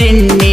didn't.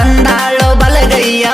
తండాలో బలగయ్య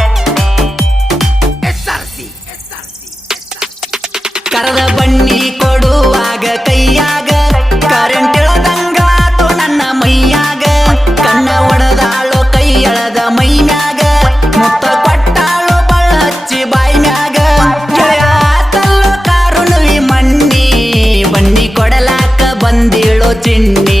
ಚಿನ್ನಿ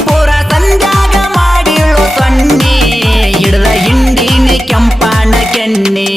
ಪೂರ ಸಂಜಾಗ ಮಾಡಿಳು ಸೊನ್ನಿ ಹಿಡ್ದ ಹಿಂಡಿನ ಕೆಂಪಣ ಕೆನ್ನಿ.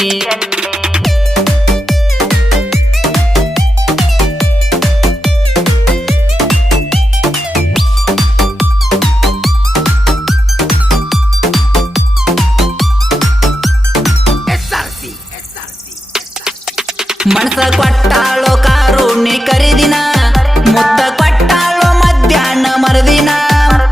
ಮನಸ ಕೊಟ್ಟಾಳೋ ಕಾರು ನೀ ಕರಿದಿನ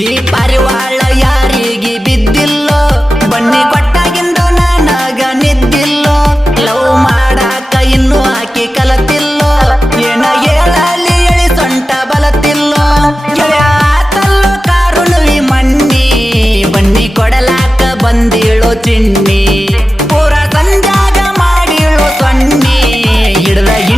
ಈ ಪರಿವಾಳ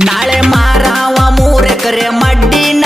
ನಾಳೆ ಮಾರಾವ ಮೂರೆಕರೆ ಮಡ್ಡಿನ.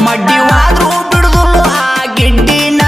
ಮಡ್ಡಿವಾದ್ರೂ ಬಿಡುದು ಆ ಗಿಡ್ಡಿನ.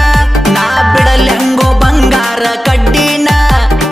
ನಾ ಬಿಡಲ್ಲೆಂಗೋ ಬಂಗಾರ ಕಡ್ಡಿನ.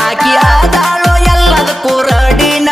ಆಕಿ ಆದಾಳೋ ಎಲ್ಲದಕ್ಕೂ ರಡಿನ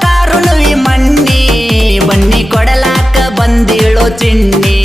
ಕಾರು ಮಣ್ಣಿ. ಬನ್ನಿ ಕೊಡಲಾಕ ಬಂದಿಳೋ ಚಿಣ್ಣಿ.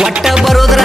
ಒಟ್ಟ ಬರೋದ್ರ